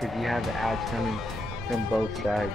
because you have the ads coming from both sides.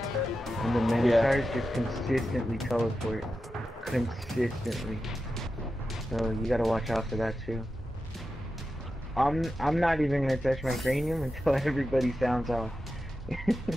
And the Minotaurs just consistently teleport. Consistently. So you gotta watch out for that too. I'm I'm not even gonna touch my cranium until everybody sounds off.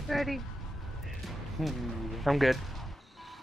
Ready. I'm good.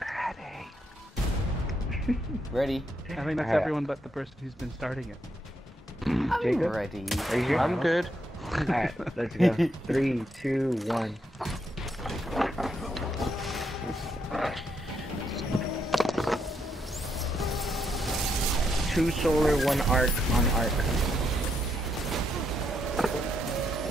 Ready? Ready. I think that's Alright. everyone but the person who's been starting it. I'm Jacob? ready. Are you sure? I'm good. Alright, let's go. Three, two, one. Two solar, one arc on arc.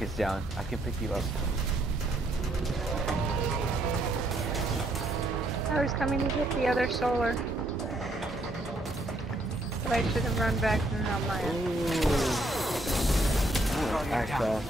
Arc is down. I can pick you up. I was coming to get the other solar. But I should have run back and not my end. I saw.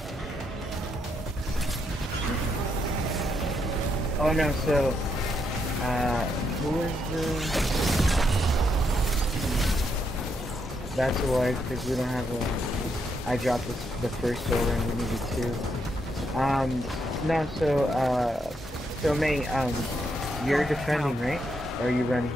Oh no, so, uh, who is the... That's why, because we don't have a... I dropped this, the first solar and we needed two. Um, no, so, uh, so May, um, you're defending, right? Or are you running?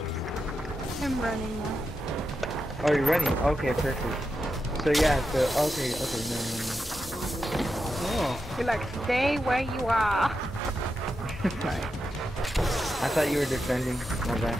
I'm running now. Oh, you're running? Okay, perfect. So yeah, so, okay, okay, no, no, no. Oh, You're like, stay where you are. I thought you were defending. My bad.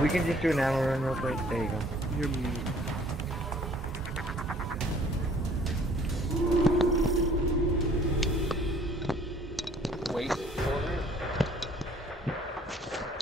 We can just do an ammo run real quick. There you go. you're mute.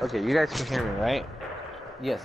Okay, you guys can hear me, right? Yes.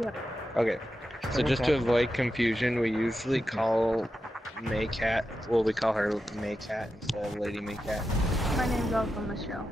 Yeah. Okay. So just to avoid confusion, we usually call Maycat. Well, we call her Maycat instead of Lady Maycat. My name's also Michelle.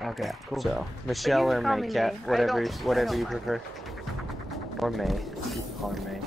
Okay, cool. So Michelle can or call me Maycat, May. I whatever, whatever don't you mind. prefer. Or May. You can call her May.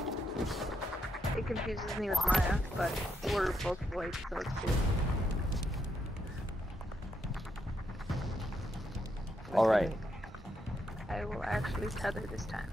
It confuses me with Maya, but we're both white, so it's cool. All right. I will actually tether this time.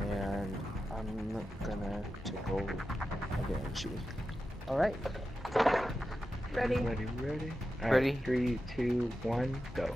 And I'm not gonna tickle advantage you. All right. Ready? Ready, ready. Alright, Ready. Three, two, one, go.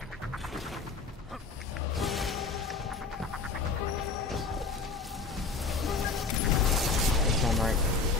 It's on right.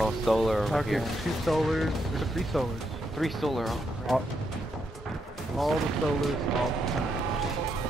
Oh, solar over Okay, here. two solars, there's three solars. Three solar. Oh, Oh, All the solars, all the time.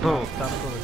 Boom. Stop solar.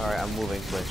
All right, I'm moving, but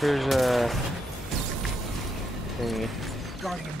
Here's a thingy.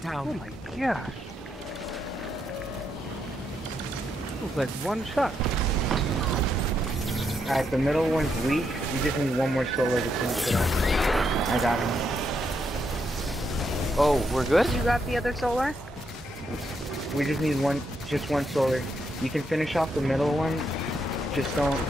Oh my gosh. It was like one shot. Alright, the middle one's weak. You just need one more solar to finish it off. I got him. oh, we're good. You got the other solar? We just need one, just one solar. You can finish off the middle one. Just don't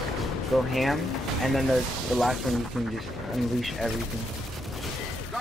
go ham. And then the, the last one you can just unleash everything.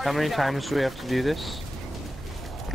How many times do we have to do this?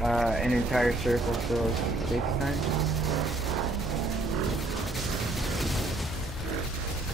Uh, an entire circle, so six times.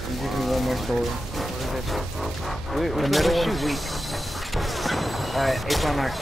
You just need one more solar. We, The middle can one's weak. Alright, it's on arc.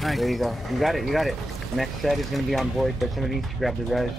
Nice. There you go. You got it, you got it. Next set is gonna be on void, but somebody needs to grab the res.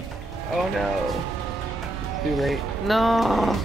Oh no. It's too late. No.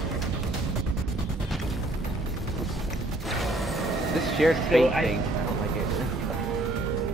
This shared So fate I- thing. I don't like it.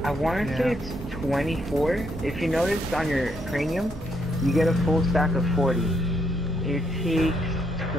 I wanna say it's 24. If you notice on your cranium, you get a full stack of 40. It takes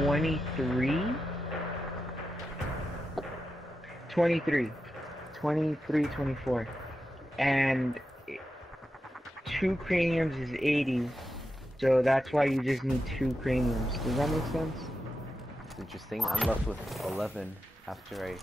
23? 23. 23, 24. And it- two craniums is 80. So that's why you just need two craniums. Does that make sense? It's interesting. I'm left with 11 after I,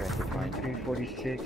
after I hit mine. 23, 46.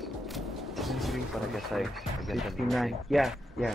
23, But I guess I- I guess 69. Yeah, yeah.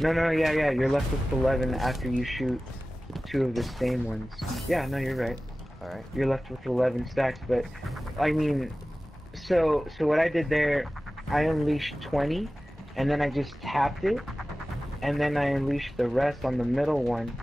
No, no, yeah, yeah. You're left with 11 after you shoot two of the same ones. Yeah, no, you're right. Alright. You're left with 11 stacks, but I mean, so so what I did there, I unleashed 20, and then I just tapped it, and then I unleashed the rest on the middle one,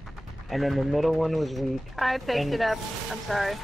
and then the middle one was weak. I picked And- it up. I'm sorry.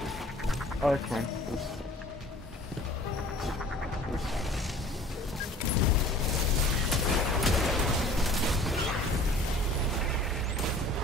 Oh, it's fine.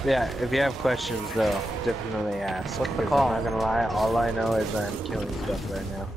Yeah, if you have questions though, definitely ask. What's the call? I'm not gonna lie, all I know is I'm killing stuff right now.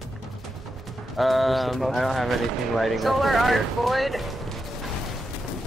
Um. I don't have anything lighting Solar up over Arc here. Void.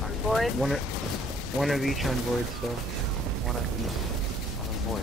On Void. One of, one of each on void, so. One of each. on void.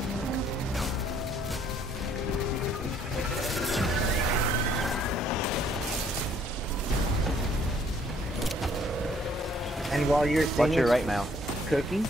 And while your thing Watch your right now. cooking,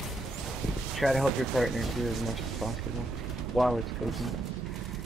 try to help your partner too as much as possible while it's cooking.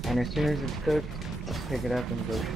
And as soon as it's cooked, pick it up and go shoot.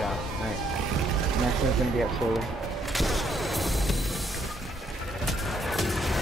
Down. Nice. Next one's gonna be at solar.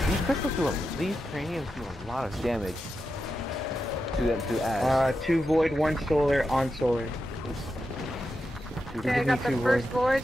These crystals do a, these craniums do a lot of damage to them to add. Uh, two void, one solar, on solar. Okay, I got me the two first Void.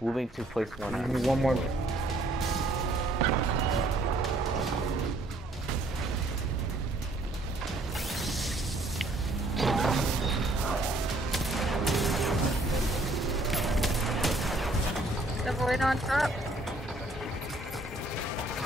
Moving to place one Give out. me one more. The Void on top.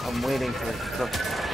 I'm waiting for some.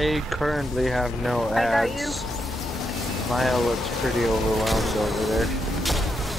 I currently have no I got you. ads. Maya looks pretty overwhelmed over there.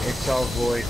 It's all void.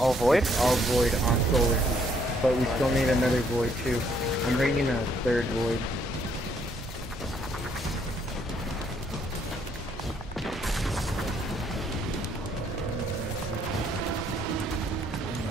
All void? All void on solar. But we still need another void too. I'm bringing a third void.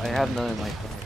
I have none in my. There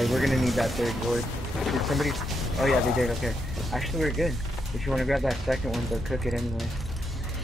Yeah, we're gonna need that third void. Did somebody? Oh yeah, they did. Okay. Actually, we're good. If you want to grab that second one, they'll cook it anyway.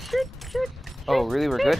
Shit, shit. Oh, really? We're good?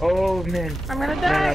Oh man. I'm gonna die.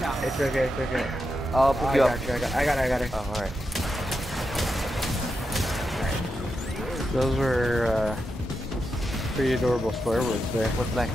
no, It's okay. It's okay. I'll pick I you up. got you. I got. I got. it, I got it. Oh, alright. Those were uh, pretty adorable square words there. What's next?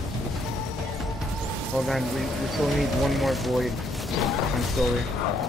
Hold on. We, we still need one more void on solar.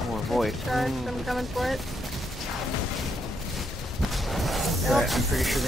More void. Guys, Mm, I'm coming for it. But I'm pretty sure.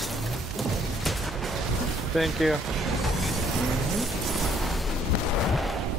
Thank you.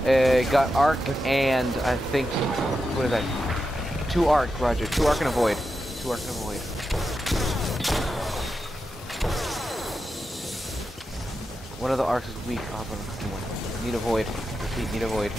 Uh, got arc and I think what is that? Two arc, Roger. Two arc and a void. Two arc and a void. One of the arcs is weak. Oh, but I'm one. Need a void. Repeat, need a void.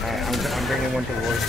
Alright, I'm, I'm bringing one to void.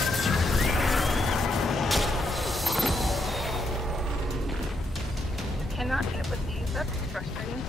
Cannot hit with these. That's frustrating.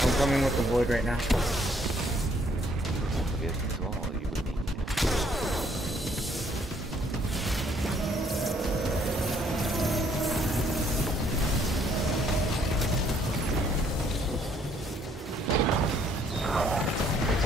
I'm coming with the void right now. This is all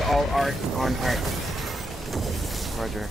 all arc on arc. Roger.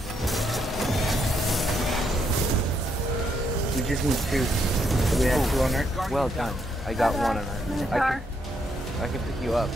We just need two. So we have two on arc. Well done. I got one on In the arc. I can, I can pick you up.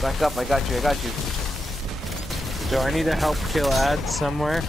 Back up, I got you, I got you. Do I need to help kill ads somewhere?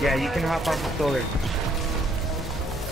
Yeah, you can hop off the solar.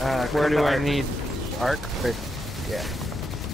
Uh, Where do I need arc? Yeah.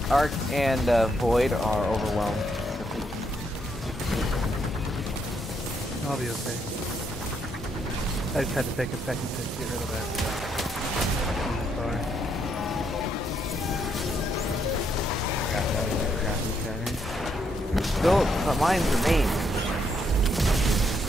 Arc and uh, Void are overwhelmed. I'll be okay. I just had to take a second to get rid of that. Sorry. Got that other crappy pattern. Still, the mines remain.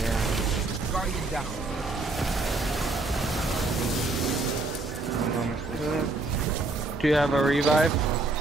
Yeah. Guardian down. I'm almost there. Do you have a revive?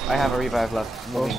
I have a revive left. Oh. Moving.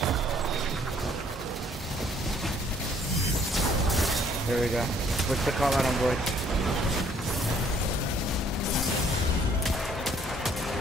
There we go. What's the call out on void?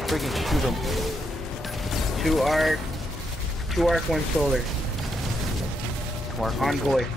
Freaking shoot him. Two arc, two arc, one solar. Void.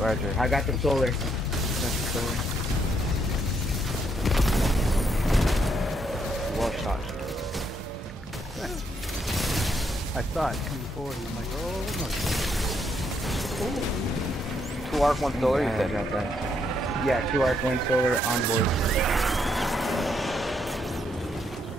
Roger. I got the solar. Got the solar. Well shot. I saw it coming forward and I'm like, oh Two arc, one solar, you Yeah, said. got that. Yeah, two arc, one solar on void.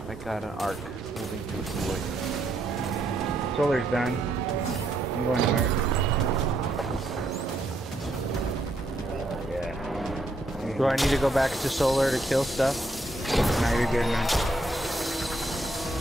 I got an arc. Moving to the Void. Solar's done. I'm going to arc. Yeah. Do I need to go back to solar to kill stuff? Nah, you're good, man.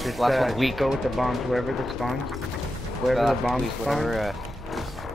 Just, Last uh, one's weak. go with the bombs wherever the spawns. Wherever Uh, the bombs please, spawn, whatever, uh,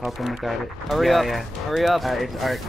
help them without it. hurry yeah, up! Yeah. Hurry up! Uh, it's arc.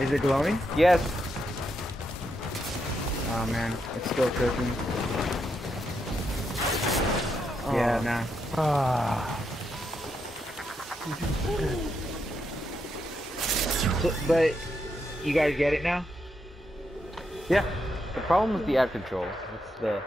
Is it glowing? yes! Oh man, it's still cooking. Yeah, Oh. nah. Ah. So, but you guys get it now? Yeah. The problem is the ad control. It's the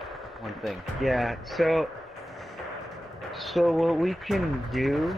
one thing. Yeah. So, so what we can do,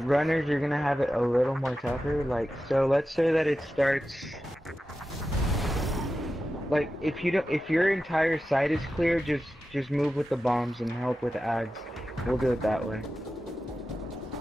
runners you're gonna have it a little more tougher. Like, so let's say that it starts. Like, if you don't, if your entire site is clear, just just move with the bombs and help with ads. We'll do it that way.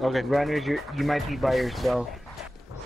Okay. Runners, you you might be by yourself.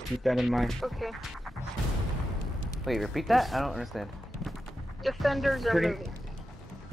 Keep that in mind. Okay. Wait, repeat that? I don't understand. Defenders are Pretty- moving.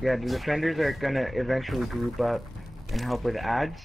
Yeah, the defenders are gonna eventually group up and help with ads,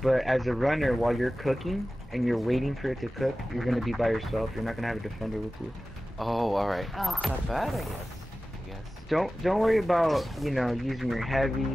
but as a runner, while you're cooking and you're waiting for it to cook, you're gonna be by yourself. You're not gonna have a defender with you. Oh, alright. Oh, it's not bad, I guess. I guess. Don't don't worry about you know using your heavy,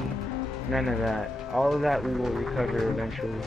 none of that. All of that we will recover eventually.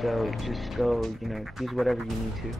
So just go, you know, use whatever you need to.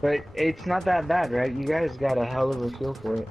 But it's not that bad, right? You guys got a hell of a feel for it.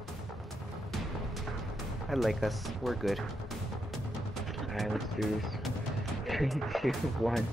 I like us. We're good. Alright, let's do this. Three, two, one.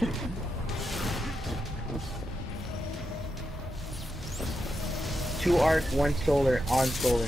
Two arc, one solar, on solar.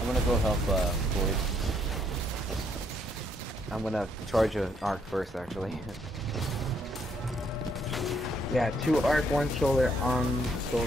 I'm gonna go help uh, Void. I'm gonna charge an arc first, actually. Yeah, two arc, one solar, on solar.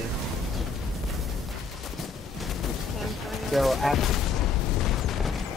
So after,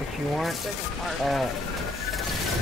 if you want, uh,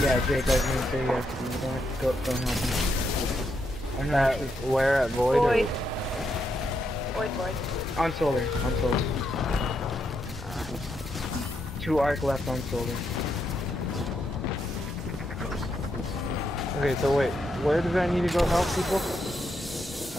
yeah, Jake, I was gonna say yes. You don't have to go, don't help me. I'm not At, where at Void? or- Void. Void, void. on solar, on solar. Two arc left on solar. Okay, so wait, where does I need to go help people?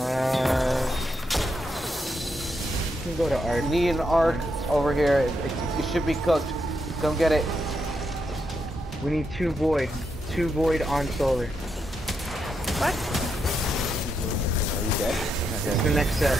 Uh, you can go to arc. We need an arc over here. It, it, it should be cooked. Come get it. We need two void, two void on solar. What? Are you dead? It's the next set.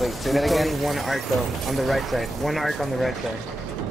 Wait, say There's that only again. one arc though, on the right side. One arc on the right side.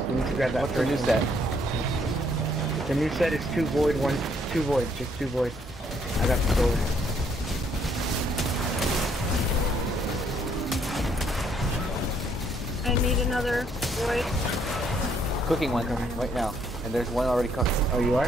We need to grab that What's the first new one. set? The new set is two void, one, two void, just two void. I got the solar. another void. Cooking one right now, and there's one already cooked. Oh, you are?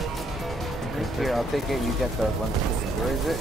Here, I'll take it. You get the one. Where is it?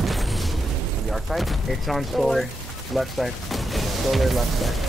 On the arc side? It's on solar. solar. Left side. Solar left side.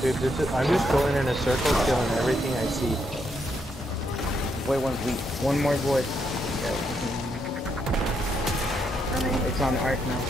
Dude, is, I'm just going in a circle, killing everything I see. Wait, one's weak. One more void. Coming. It's on arc now.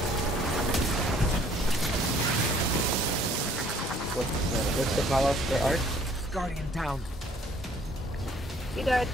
What's the What's the call out for arc? Guardian down. He died.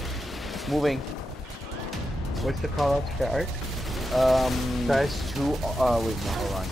Moving. What's the call out for arc? Um, Guys. two. Uh, wait, no, hold on.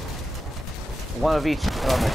One of each element.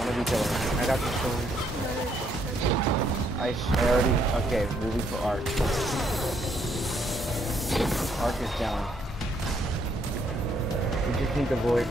One of each element. I got the solar. I, I already. Okay, moving for arc. Arc is down. We just need the void.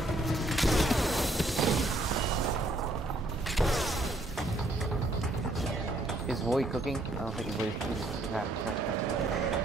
Is void cooking? I don't think void is cooking.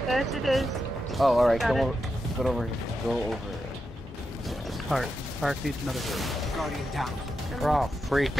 Yes, it is. Oh, all right. Got Go it. over. Go over. Go over. Park. Arc needs another void. Guardian down. Oh, freak.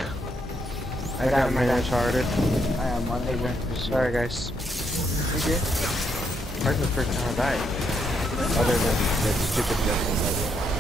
I got my minutes harder. I am unable. to Sorry, guys. Mark the first time I died. Other than the stupid justice I did.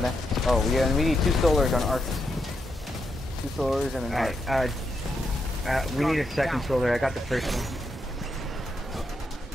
Next. Oh, yeah. and We need two solars on arc. Two solars and an arc. Alright, uh, uh, we need a second solar. I got the first one.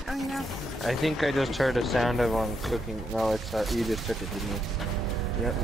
Coming now. I think I just heard a sound of one cooking. No, it's uh, you just took it, didn't you? Yep.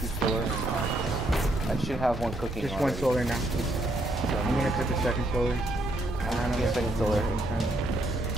Two solar. and an arc. I should have one cooking. Just one solar now. I'm gonna cook the second solar. I'm gonna get a second solar.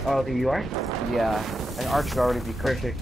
Oh, the you are? Yeah, an arc should already be cooked. Perfect.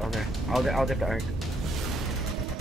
Okay, I'll get, I'll get the arc.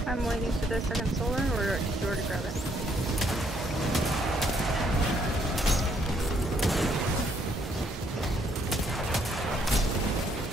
I'm waiting for the second solar, or did you already grab it?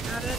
Got it.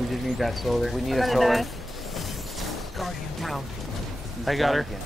We just need that solar. We need a solar. die. Guardian down. I got her. Again.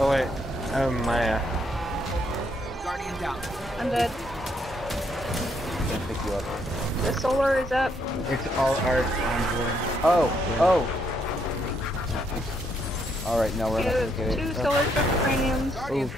Oh wait, um, Maya. Guardian down. I'm dead. Can't pick you up. The solar is up. It's all arc on void. Oh, oh. All right, now we're You gonna have get two solar craniums. Oof.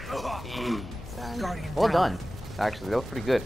Guardian Well down. done. Actually, that was pretty good.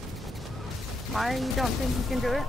Why you don't think you can do it?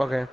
Okay.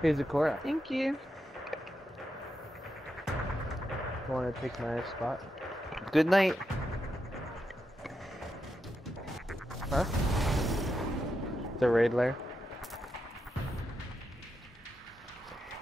Here's Hey, Zakora, Thank you. you want to take my spot? Good night. Huh? The raid lair?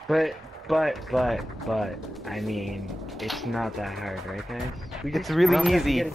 But, but, but, but, I mean, it's not that hard, right, guys? We It's really all have to easy. it.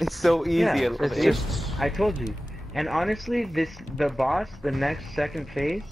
It's so easy. Yeah, I It's just I told you. And honestly, this the boss, the next second phase,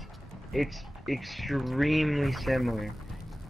it's extremely similar.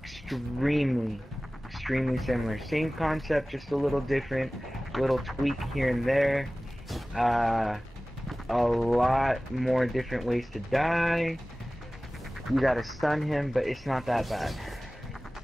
Extremely, extremely similar. Same concept, just a little different, little tweak here and there. Uh, a lot more different ways to die. You gotta stun him, but it's not that bad.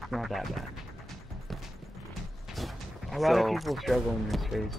It's not that bad. A lot So- of people struggle in this phase.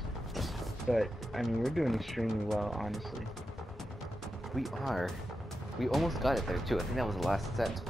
But, I mean, we're doing extremely well, honestly. We are. We almost got it there too. I think that was the last set.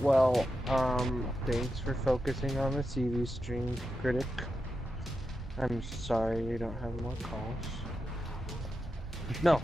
Well, um, thanks for focusing on the CV stream, critic. I'm sorry we don't have more calls. No,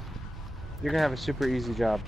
you're gonna have a super easy job.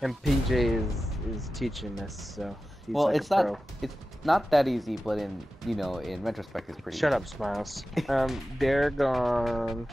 And PJ is is teaching us, so he's well, like it's a not. pro. It's not that easy, but in you know, in retrospect, it's pretty. Shut easy. up, Smiles. um, Daragon.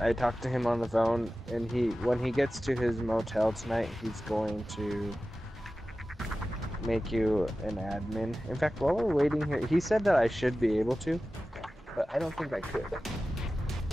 I talked to him on the phone, and he, when he gets to his motel tonight, he's going to make you an admin. In fact, while we're waiting here, he said that I should be able to, but I don't think I could.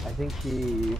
I think he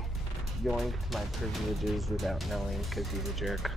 yoinked my privileges without knowing because he's a jerk.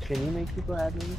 Can you make people admins?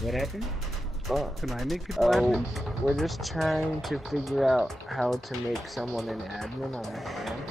What happened? Oh. Can I make people oh, admins? We're just trying to figure out how to make someone an admin on the clan.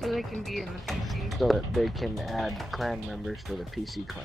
So they can be in the PC. So that they can add clan members for the PC clan.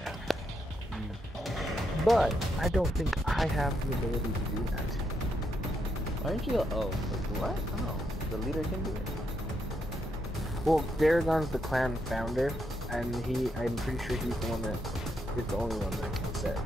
Mm. But I don't think I have the ability to do that. Aren't you? Oh, like what? Oh, the leader can do it. Well, Daragon's the clan founder, and he—I'm pretty sure he's the one that is the only one that can set.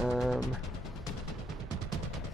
Um,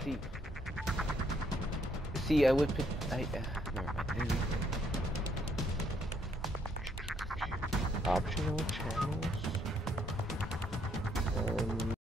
see, see, I would pick. I uh, never mind. Optional channels. Um,